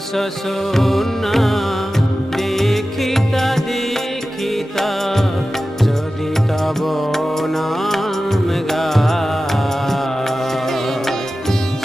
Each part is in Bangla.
শূন্য দেখিতা দেখিতা যদি তব নাম গায়।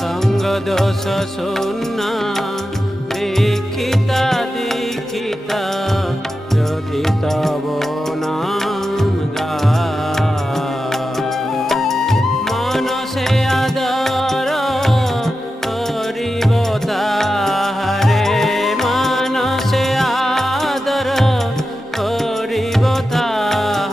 সঙ্গ দোষ শূন্য দেখিতা দেখিতা যদি তব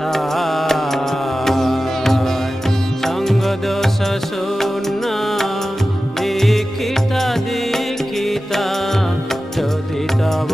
তার। সঙ্গ দোষ শূন্য দীক্ষিতা দীক্ষিতা যদি তব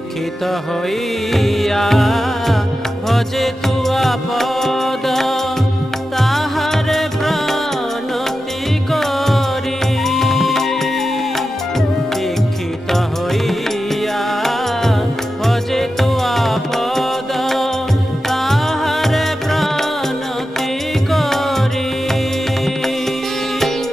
দীক্ষিত হইয়া ভজে তুয়া পদ